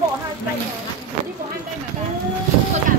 bộ hai tay đi bộ hai tay mà cả tôi cả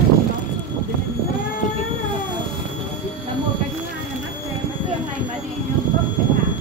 là một cái thứ hai là mắt xe mắt xe này mà đi cấp cái hàng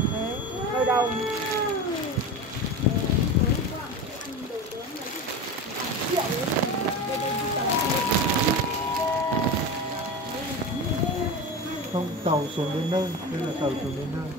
hơi đau. Không tàu xuống đến nơi. Đây là tàu xuống đến nơi.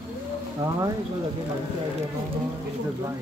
Đấy bây giờ cái bánh xe kia. Nó, dừng lại.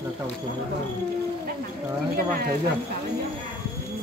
Là tàu xuống đến nơi. đấy các bạn thấy chưa?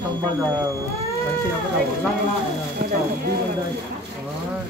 Không bao giờ bánh xe bắt đầu lăn lại là tàu đi lên đây. Đấy.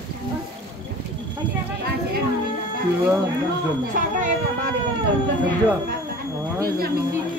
Chưa? Đang dừng. Dừng chưa? Đấy dừng. rồi.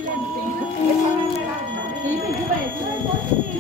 tí mình cứ về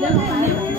nếu mà nếu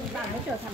lúc nào nó trở thành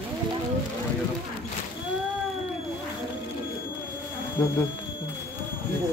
đừng đừng gì gì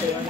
gì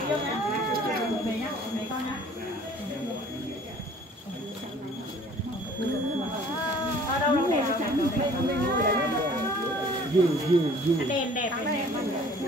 đèn đẹp này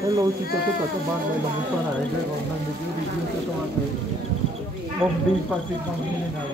Hello xin chào tất cả các bạn, đây là một phần ở đây còn mình được review cho các bạn thấy bông đi Pacific Bank như thế nào.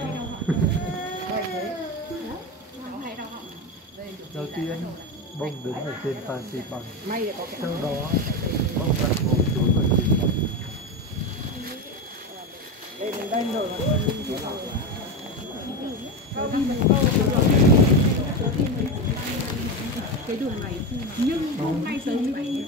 Đầu tiên bông đứng ở trên Pacific Bank, sau đó bông đặt ngồi xuống ở trên bông. cái đường này nhưng hôm nay sớm bảy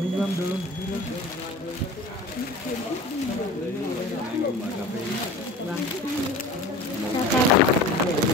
Mình làm đường, mình làm đường.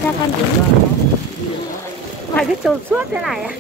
Cho con tí. Mày cứ trồn suốt thế này à?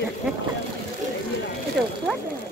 cái trồn suốt thế này.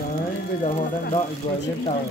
Đấy, bây giờ họ đang đợi vừa lên tàu.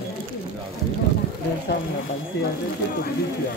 Lên xong là bánh xe sẽ tiếp tục di chuyển.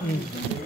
Ừ.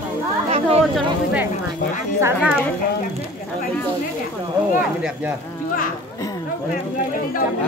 Thôi cho nó vui vẻ xã giao ô anh đẹp nha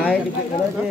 ai chụp cái đó chứ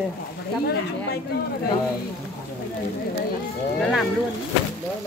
nó làm luôn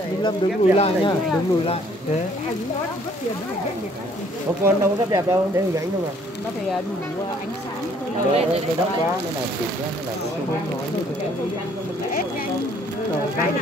mình làm đứng lùi lại nha, đứng lùi lại. Thế. Ô con đâu có rất đẹp đâu để người gãy đâu mà nó phải đủ ánh sáng đỡ đất quá nó làm kịp quá nó làm cái Không nói như thế.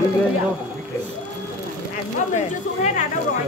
Đi lên thôi. Ông mình chưa xuống hết à đâu rồi?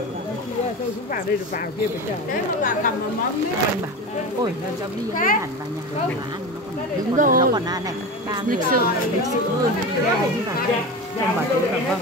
Tôi cũng vào đây được vào kia phải chờ. Thế mà bà cầm một món biết anh bảo ôi nó cho đi nó hẳn vào nhà rồi mà ăn nó còn đứng rồi. nó còn ăn này. Ba lịch sự lịch sự hơn trong bảo thế là vâng.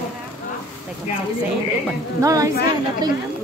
Đây còn sạch sẽ đỡ bẩn Nó lái xe nó tinh lắm.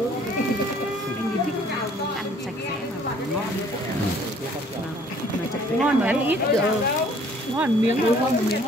anh thích ăn sạch sẽ mà ngon. Mà mà ngon mà ăn ít được. Ngon miếng không không miếng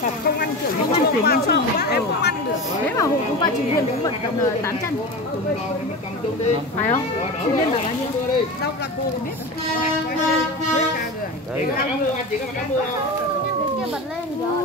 hoặc không ăn kiểu không ăn kiểu miếng xong em không ăn được. Thế mà hộ chúng ta chỉ viên cũng bận tầm ờ, tám trăm phải không? Chỉ viên là bao nhiêu đâu là cô biết. Đấy áo mưa anh chị có mặc áo mưa không? Kia bật lên rồi.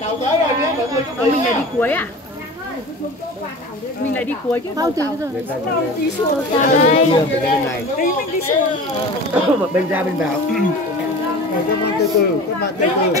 Tàu tới rồi nhé mọi người chuẩn bị mình lại đi cuối à mình lại đi cuối chứ. Không, từ rồi. ta đi xuống. Đây. chia từ bên này. Đi mình đi xuống. Một bên ra bên vào. Các bạn từ từ, các bạn từ từ.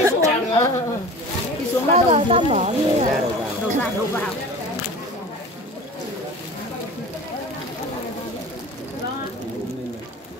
đi xuống. Bao giờ tao mở như ra đầu vào. Đầu ra đầu vào.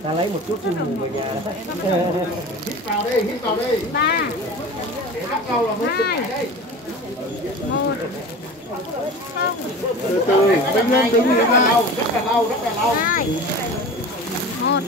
Ta lấy một chút cho người về nhà hít vào đi hít vào đi. Ba, để bắt câu là mới hai, Từ từ, mình lên đứng rất là lâu rất là lâu rất là lâu hai, một.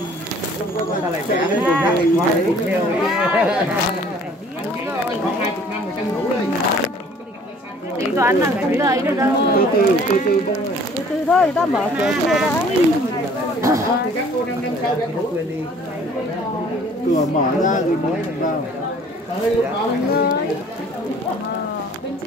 theo hai chục năm tính toán là chúng ta được đâu Từ từ, từ từ. Từ từ thôi, ta mở cửa kia đã. Cửa mở ra rồi mới vào. tới lúc đó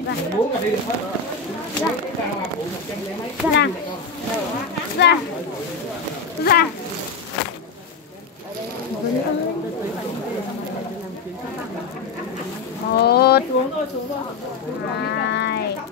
là muốn được hết ra ra ra. Một hai ba. Bốn năm sáu bảy tám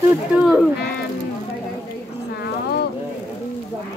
chín mười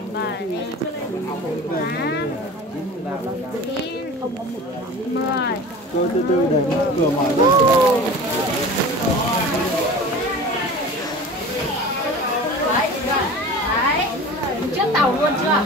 Tôi từ từ để mở cửa mở ra. Đấy. Trước tàu luôn chưa?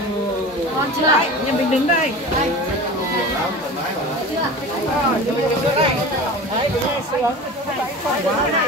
Ngon chưa? Nhà mình đứng đây. Hai anh em hay sao hôm nay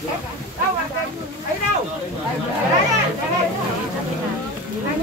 đi rồi? Ừ. Hai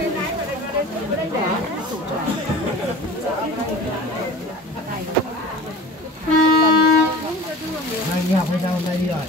sao em đi rồi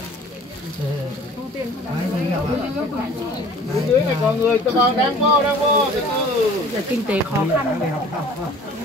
dưới này còn người tao đang vô đang vô từ từ Giờ kinh tế khó khăn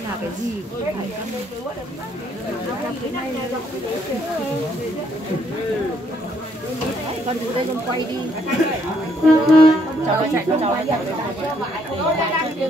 là cái gì cũng phải Con chú đây con quay đi cho nó chạy cho nó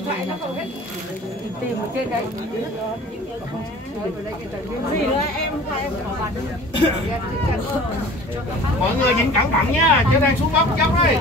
chạy. Tìm một trên đấy gì nữa em mọi người nhìn cẩn thận nha chứ đang xuống dốc dốc đây.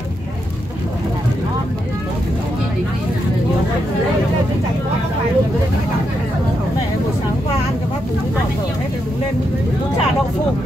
Mẹ buổi sáng qua ăn cái bát bún với bỏ phở hết đứng lên bún chả đậu phụ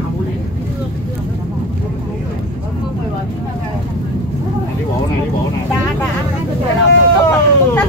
đi bộ này đi bộ này đã đã ăn hai người nào tự tốc mà tự tất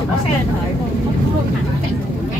chỉ có xe thôi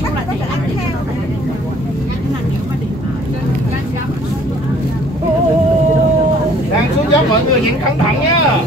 không là chỉ ăn theo đang xuống dốc mọi người nhìn cẩn thận nhá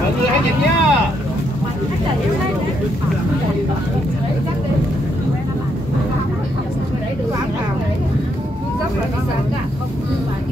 mọi người hãy nhìn nha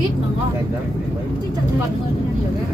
Ít mà ngon. Chứ chẳng còn hơn nhiều cái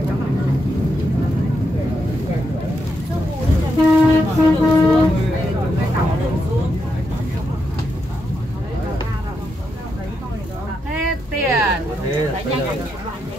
bây giờ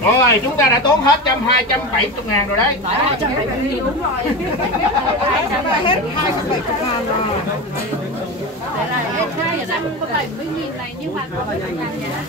rồi chúng ta đã tốn hết trăm hai trăm bảy chục ngàn rồi đấy. Hai trăm bảy mươi nghìn đúng rồi. Hết hai trăm bảy mươi ngàn rồi Đấy là hết hai trăm có này, nhưng mà có bảy là nhá.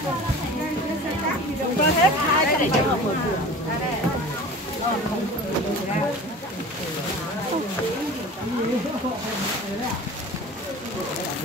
chúng ta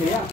hết.